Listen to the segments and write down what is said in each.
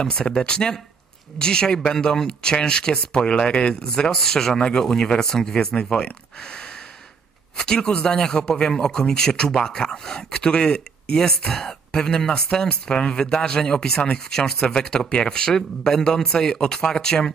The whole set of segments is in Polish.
Witam serdecznie. Dzisiaj będą ciężkie spoilery z rozszerzonego uniwersum Gwiezdnych Wojen. W kilku zdaniach opowiem o komiksie Czubaka, który jest pewnym następstwem wydarzeń opisanych w książce Wektor I, będącej otwarciem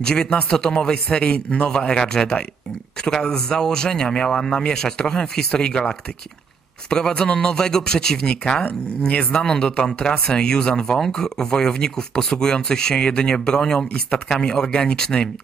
19-tomowej serii Nowa Era Jedi, która z założenia miała namieszać trochę w historii galaktyki. Wprowadzono nowego przeciwnika, nieznaną dotąd trasę Yuzan Wong, wojowników posługujących się jedynie bronią i statkami organicznymi.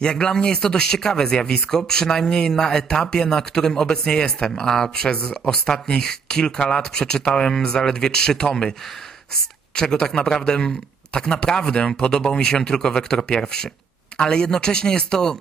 Jak dla mnie jest to dość ciekawe zjawisko, przynajmniej na etapie, na którym obecnie jestem, a przez ostatnich kilka lat przeczytałem zaledwie trzy tomy, z czego tak naprawdę, tak naprawdę podobał mi się tylko Wektor pierwszy. Ale jednocześnie jest to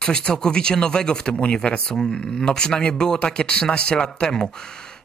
coś całkowicie nowego w tym uniwersum. No przynajmniej było takie 13 lat temu.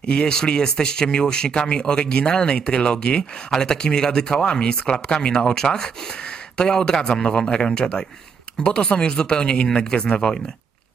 I jeśli jesteście miłośnikami oryginalnej trylogii, ale takimi radykałami z klapkami na oczach, to ja odradzam nową erę Jedi. Bo to są już zupełnie inne Gwiezdne Wojny.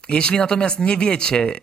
Jeśli natomiast nie wiecie,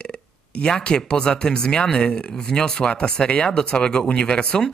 jakie poza tym zmiany wniosła ta seria do całego uniwersum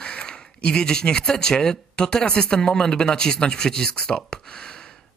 i wiedzieć nie chcecie, to teraz jest ten moment, by nacisnąć przycisk stop.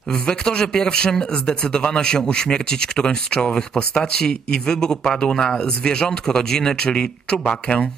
W wektorze pierwszym zdecydowano się uśmiercić którąś z czołowych postaci i wybór padł na zwierzątko rodziny, czyli czubakę.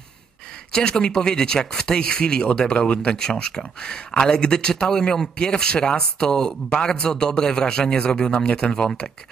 Ciężko mi powiedzieć, jak w tej chwili odebrałbym tę książkę, ale gdy czytałem ją pierwszy raz, to bardzo dobre wrażenie zrobił na mnie ten wątek.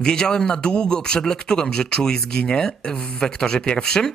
Wiedziałem na długo przed lekturą, że Chewie zginie w wektorze pierwszym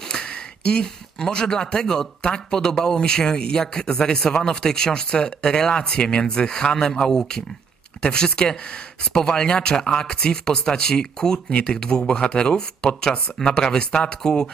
i może dlatego tak podobało mi się, jak zarysowano w tej książce relacje między Hanem a Łukim. Te wszystkie spowalniacze akcji w postaci kłótni tych dwóch bohaterów podczas naprawy statku,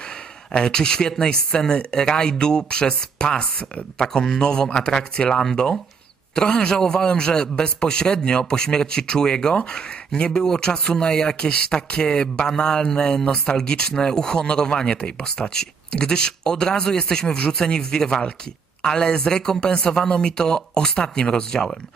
e, czy świetnej sceny rajdu przez pas, taką nową atrakcję Lando. Trochę żałowałem, że bezpośrednio po śmierci Czułego nie było czasu na jakieś takie banalne, nostalgiczne uhonorowanie tej postaci. Gdyż od razu jesteśmy wrzuceni w wir walki. Ale zrekompensowano mi to ostatnim rozdziałem.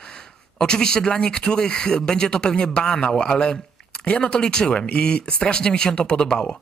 Oczywiście dla niektórych będzie to pewnie banał, ale ja na to liczyłem i strasznie mi się to podobało.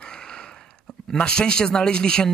Na szczęście znaleźli się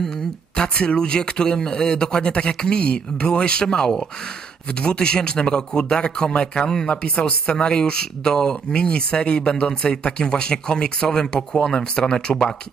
tacy ludzie, którym e, dokładnie tak jak mi było jeszcze mało. W 2000 roku Darko Mekan napisał scenariusz do miniserii będącej takim właśnie komiksowym pokłonem w stronę Czubaki.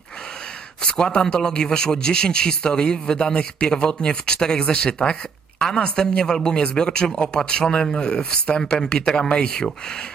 W skład antologii weszło 10 historii wydanych pierwotnie w czterech zeszytach, a następnie w albumie zbiorczym opatrzonym wstępem Petera Mayhew,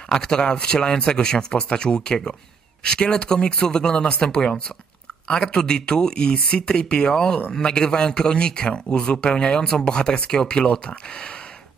aktora wcielającego się w postać Łukiego. Szkielet komiksu wygląda następująco. R2D2 i C-3PO nagrywają kronikę uzupełniającą bohaterskiego pilota.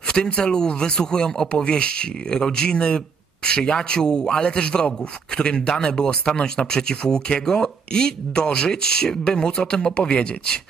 W tym celu wysłuchują opowieści rodziny, przyjaciół, ale też wrogów, którym dane było stanąć naprzeciw Łukiego i dożyć, by móc o tym opowiedzieć.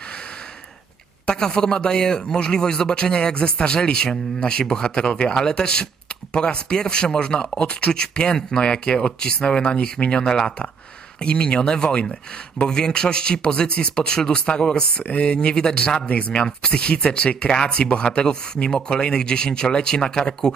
Taka forma daje możliwość zobaczenia, jak zestarzeli się nasi bohaterowie, ale też po raz pierwszy można odczuć piętno, jakie odcisnęły na nich minione lata i minione wojny, bo w większości pozycji spod szyldu Star Wars y, nie widać żadnych zmian w psychice czy kreacji bohaterów, mimo kolejnych dziesięcioleci na karku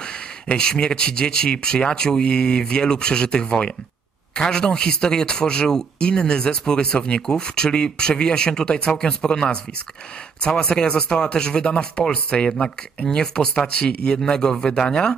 y, śmierci dzieci, przyjaciół i wielu przeżytych wojen. Każdą historię tworzył inny zespół rysowników, czyli przewija się tutaj całkiem sporo nazwisk. Cała seria została też wydana w Polsce, jednak nie w postaci jednego wydania,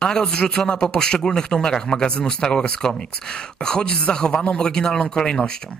a rozrzucona po poszczególnych numerach magazynu Star Wars Comics, choć z zachowaną oryginalną kolejnością.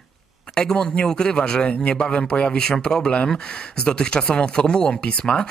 Egmont nie ukrywa, że niebawem pojawi się problem z dotychczasową formułą pisma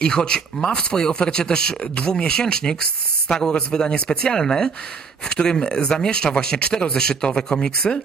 i choć ma w swojej ofercie też dwumiesięcznik Star Wars wydanie specjalne, w którym zamieszcza właśnie czterozeszytowe komiksy,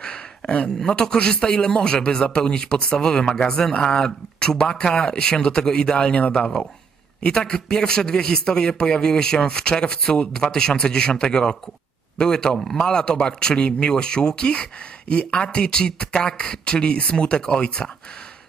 e, no to korzysta ile może, by zapełnić podstawowy magazyn, a Czubaka się do tego idealnie nadawał. I tak pierwsze dwie historie pojawiły się w czerwcu 2010 roku. Były to Malatobak, czyli Miłość Łukich i Atichitkak, czyli Smutek Ojca.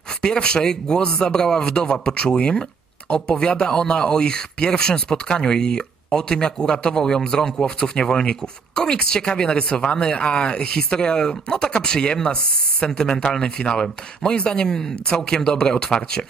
W pierwszej głos zabrała wdowa Poczułim. Opowiada ona o ich pierwszym spotkaniu i o tym, jak uratował ją z rąk łowców niewolników. Komiks ciekawie narysowany, a historia no taka przyjemna, z sentymentalnym finałem. Moim zdaniem całkiem dobre otwarcie.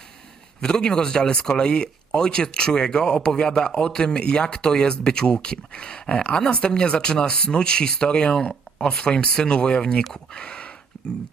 W drugim rozdziale z kolei ojciec Czułego opowiada o tym, jak to jest być łukiem, e, a następnie zaczyna snuć historię o swoim synu wojowniku.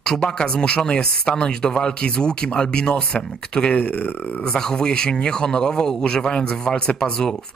Czubaka zmuszony jest stanąć do walki z łukiem albinosem, który e, zachowuje się niehonorowo, używając w walce pazurów.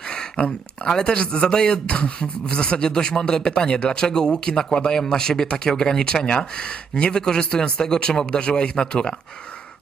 Ale też zadaje w zasadzie dość mądre pytanie, dlaczego łuki nakładają na siebie takie ograniczenia, nie wykorzystując tego, czym obdarzyła ich natura.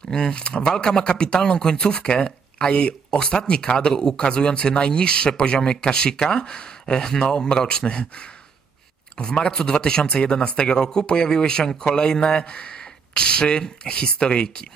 Mm, walka ma kapitalną końcówkę, a jej ostatni kadr ukazujący najniższe poziomy Kashika, e, no mroczny. W marcu 2011 roku pojawiły się kolejne trzy historyjki.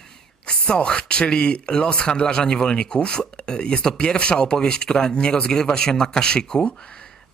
Soch, czyli Los handlarza niewolników. Jest to pierwsza opowieść, która nie rozgrywa się na Kashiku.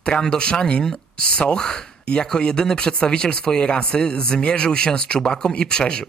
Trandoszanin Soch jako jedyny przedstawiciel swojej rasy zmierzył się z Czubaką i przeżył.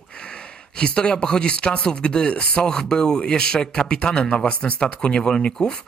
Historia pochodzi z czasów, gdy Soch był jeszcze kapitanem na własnym statku niewolników,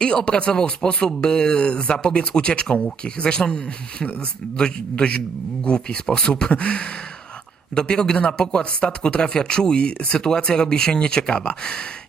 i opracował sposób, by zapobiec ucieczkom łukich. Zresztą dość, dość głupi sposób. Dopiero gdy na pokład statku trafia Chewie, sytuacja robi się nieciekawa.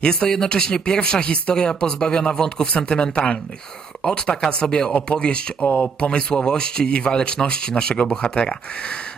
Jest to jednocześnie pierwsza historia pozbawiona wątków sentymentalnych. Od taka sobie opowieść o pomysłowości i waleczności naszego bohatera.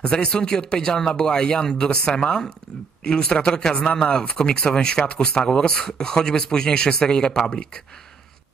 Za rysunki odpowiedzialna była Jan Dursema, ilustratorka znana w komiksowym świadku Star Wars, choćby z późniejszej serii Republic.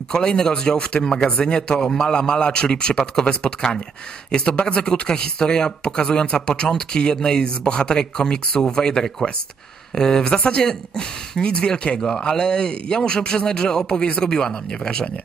Kolejny rozdział w tym magazynie to Mala Mala, czyli przypadkowe spotkanie. Jest to bardzo krótka historia pokazująca początki jednej z bohaterek komiksu Vader Quest. Y, w zasadzie nic wielkiego, ale ja muszę przyznać, że opowieść zrobiła na mnie wrażenie.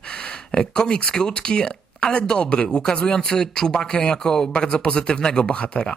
Y, komiks krótki, ale dobry, ukazujący Czubakę jako bardzo pozytywnego bohatera.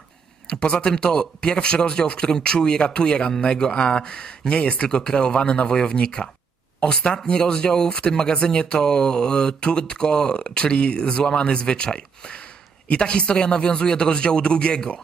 Poza tym to pierwszy rozdział, w którym Chewie ratuje rannego, a nie jest tylko kreowany na wojownika. Ostatni rozdział w tym magazynie to e, Turtko, czyli złamany zwyczaj. I ta historia nawiązuje do rozdziału drugiego.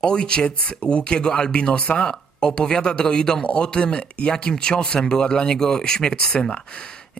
Ojciec Łukiego Albinosa opowiada droidom o tym, jakim ciosem była dla niego śmierć syna.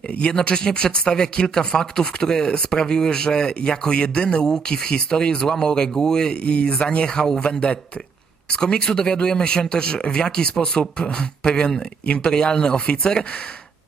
Jednocześnie przedstawia kilka faktów, które sprawiły, że jako jedyny Łuki w historii złamał reguły i zaniechał vendetty. Z komiksu dowiadujemy się też, w jaki sposób pewien imperialny oficer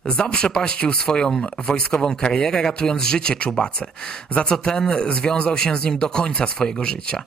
zaprzepaścił swoją wojskową karierę, ratując życie Czubace, za co ten związał się z nim do końca swojego życia.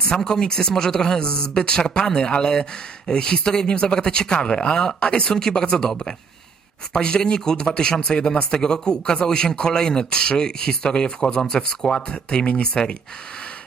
Sam komiks jest może trochę zbyt szarpany, ale e, historie w nim zawarte ciekawe, a, a rysunki bardzo dobre. W październiku 2011 roku ukazały się kolejne trzy historie wchodzące w skład tej miniserii.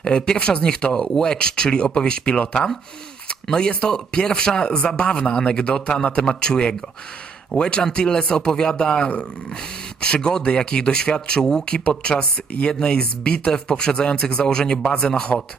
E, pierwsza z nich to Wedge, czyli opowieść pilota. No i jest to pierwsza zabawna anegdota na temat Chewiego. Wedge Antilles opowiada przygody, jakich doświadczył Łuki podczas jednej z bitew poprzedzających założenie bazy na Hot.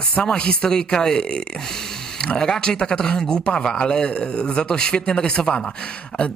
Sama historyjka e, raczej taka trochę głupawa, ale e, za to świetnie narysowana.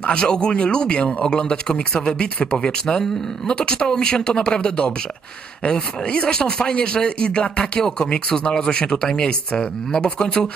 A że ogólnie lubię oglądać komiksowe bitwy powietrzne, no to czytało mi się to naprawdę dobrze. E, I zresztą fajnie, że i dla takiego komiksu znalazło się tutaj miejsce. No bo w końcu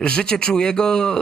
życie Czujego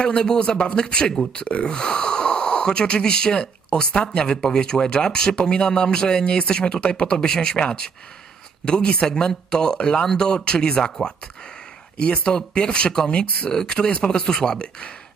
pełne było zabawnych przygód. Choć oczywiście ostatnia wypowiedź Wedge'a przypomina nam, że nie jesteśmy tutaj po to, by się śmiać. Drugi segment to Lando, czyli zakład. I jest to pierwszy komiks, który jest po prostu słaby.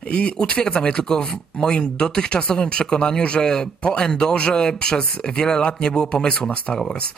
I utwierdzam mnie tylko w moim dotychczasowym przekonaniu, że po Endorze przez wiele lat nie było pomysłu na Star Wars.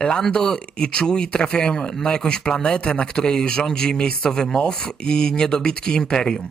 Lando i Chewie trafiają na jakąś planetę, na której rządzi miejscowy MOW i niedobitki Imperium.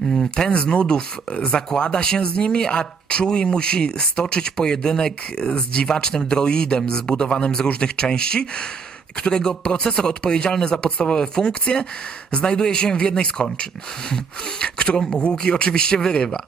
Mm, ten z nudów zakłada się z nimi, a Chewie musi stoczyć pojedynek z dziwacznym droidem zbudowanym z różnych części, którego procesor odpowiedzialny za podstawowe funkcje znajduje się w jednej z kończyn, którą Łuki oczywiście wyrywa.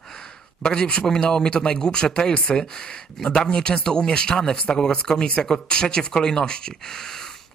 Bardziej przypominało mi to najgłupsze Talesy, dawniej często umieszczane w Star Wars Comics jako trzecie w kolejności.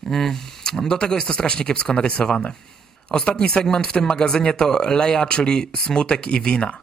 Mm, do tego jest to strasznie kiepsko narysowane. Ostatni segment w tym magazynie to Leia, czyli Smutek i Wina.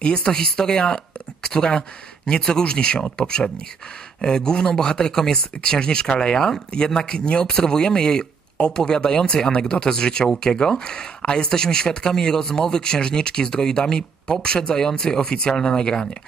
Jest to historia, która nieco różni się od poprzednich. E, główną bohaterką jest księżniczka Leia, jednak nie obserwujemy jej opowiadającej anegdotę z życia Łukiego, a jesteśmy świadkami rozmowy księżniczki z droidami poprzedzającej oficjalne nagranie.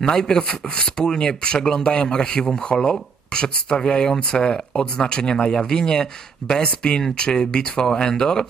Najpierw wspólnie przeglądają archiwum Holo, przedstawiające odznaczenie na Jawinie, Bespin czy bitwę o Endor,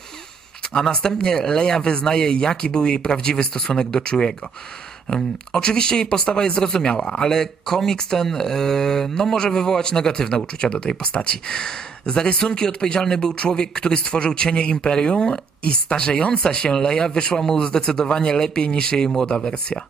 a następnie Leia wyznaje, jaki był jej prawdziwy stosunek do Chewiego. Oczywiście jej postawa jest zrozumiała, ale komiks ten e, no, może wywołać negatywne uczucia do tej postaci. Za rysunki odpowiedzialny był człowiek, który stworzył Cienie Imperium i starzejąca się Leia wyszła mu zdecydowanie lepiej niż jej młoda wersja.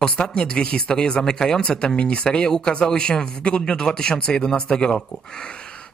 Ostatnie dwie historie zamykające tę miniserię ukazały się w grudniu 2011 roku.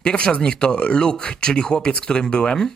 Pierwsza z nich to Luke, czyli chłopiec, którym byłem.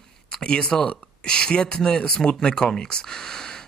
Jest to świetny, smutny komiks.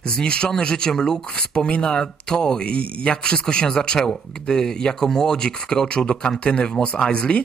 Zniszczony życiem Luke wspomina to, jak wszystko się zaczęło, gdy jako młodzik wkroczył do kantyny w Mos Eisley,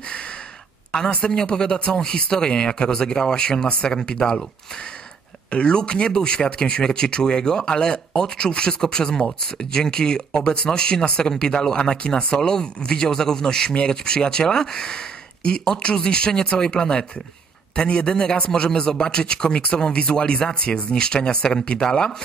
a następnie opowiada całą historię, jaka rozegrała się na Serenpidalu. Luke nie był świadkiem śmierci Chewiego, ale odczuł wszystko przez moc. Dzięki obecności na Serenpidalu Anakina Solo widział zarówno śmierć przyjaciela i odczuł zniszczenie całej planety. Ten jedyny raz możemy zobaczyć komiksową wizualizację zniszczenia Serenpidala,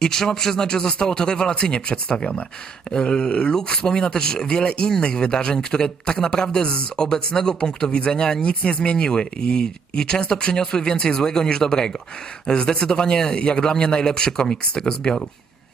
i trzeba przyznać, że zostało to rewelacyjnie przedstawione. Luke wspomina też wiele innych wydarzeń, które tak naprawdę z obecnego punktu widzenia nic nie zmieniły i, i często przyniosły więcej złego niż dobrego. Zdecydowanie, jak dla mnie, najlepszy komiks z tego zbioru.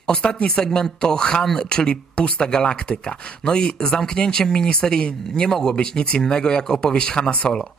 Ostatni segment to Han, czyli Pusta Galaktyka. No i zamknięciem miniserii nie mogło być nic innego jak opowieść Hana Solo.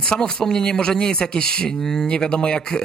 Samo wspomnienie może nie jest jakieś nie wiadomo jak e,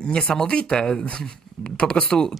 niesamowite. Po prostu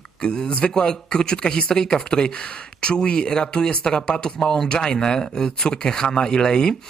zwykła, króciutka historyjka, w której Chewie ratuje z tarapatów małą Jainę, e, córkę Hana i Lei,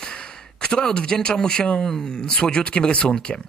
która odwdzięcza mu się słodziutkim rysunkiem.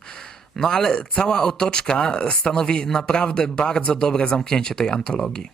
No ale cała otoczka stanowi naprawdę bardzo dobre zamknięcie tej antologii.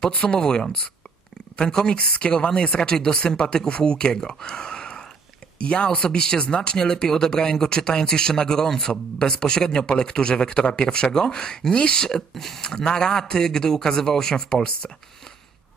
Podsumowując, ten komiks skierowany jest raczej do sympatyków Łukiego ja osobiście znacznie lepiej odebrałem go czytając jeszcze na gorąco, bezpośrednio po lekturze Wektora pierwszego, niż na raty, gdy ukazywało się w Polsce.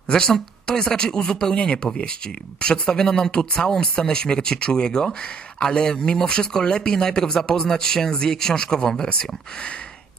Zresztą to jest raczej uzupełnienie powieści. Przedstawiono nam tu całą scenę śmierci Chewiego, ale mimo wszystko lepiej najpierw zapoznać się z jej książkową wersją.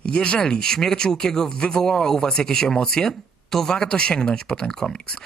Jeżeli śmierć Łukiego wywołała u Was jakieś emocje, to warto sięgnąć po ten komiks.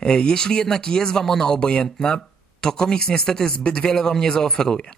E, jeśli jednak jest Wam ona obojętna, to komiks niestety zbyt wiele wam nie zaoferuje.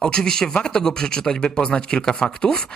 Oczywiście warto go przeczytać, by poznać kilka faktów.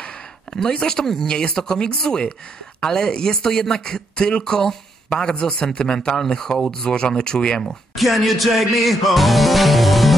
No i zresztą nie jest to komiks zły, ale jest to jednak tylko bardzo sentymentalny hołd złożony Chewiemu. Can you take me home?